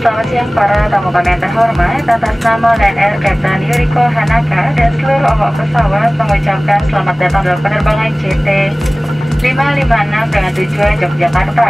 Selamat siang para tamu kami yang terhormat Atas nama Lion Air Captain Yuriko Hanaka Dan seluruh awak pesawat mengucapkan selamat datang dalam penerbangan CT 556 dengan tujuan Yogyakarta.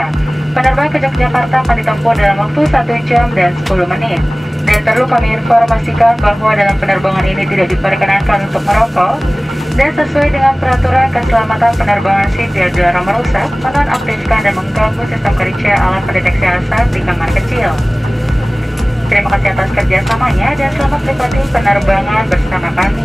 Penerbangan ke Yogyakarta akan ditempuh dalam waktu 1 jam dan 10 menit. Dan perlu kami informasikan bahwa dalam penerbangan ini tidak diperkenankan untuk merokok. Dan sesuai dengan peraturan keselamatan penerbangan sipil dilarang merusak, menonaktifkan dan mengganggu sistem kerja alat pendeteksi asap di kamar kecil. Terima kasih atas kerjasamanya dan selamat menikmati penerbangan bersama kami.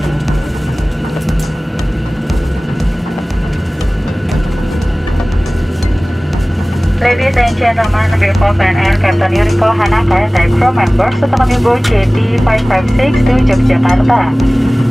Ladies and gentlemen, of Air Captain Yuriko Hanaka, type crew member, setelah minggu JT556 to Yogyakarta.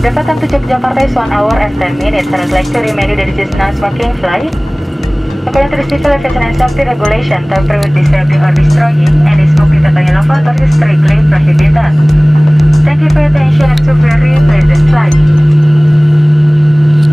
Dapat to Yogyakarta is 1 hour and 10 minutes, and I'd like to remind you that is not smoking flight. According to the civil aviation and safety regulation, tamper with disturbing or destroying any smoking any level is strictly prohibited. Thank you for your attention and to very pleasant flight.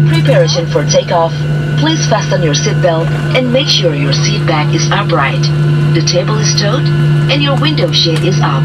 Preparation for takeoff. Please fasten your seatbelt and make sure your seat back is upright. The table is stowed and your window shade is up.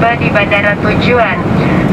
Tiba di bandara tujuan.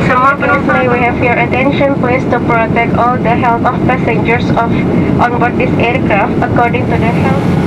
Semua penumpang we have your attention please to protect all the health of passengers of on board this aircraft according to the health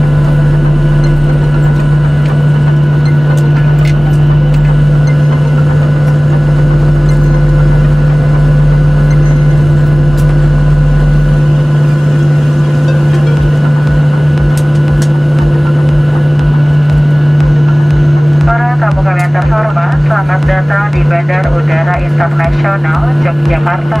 Internasional Yogyakarta.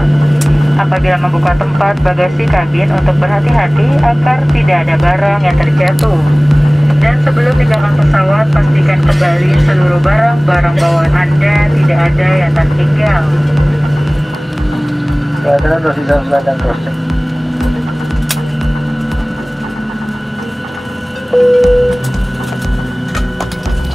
Apabila membuka tempat bagasi kabin untuk berhati-hati agar tidak ada barang yang terjatuh. Dan sebelum tinggalkan pesawat, pastikan kembali seluruh barang-barang bawaan Anda tidak ada yang tertinggal. Keadaan cross check.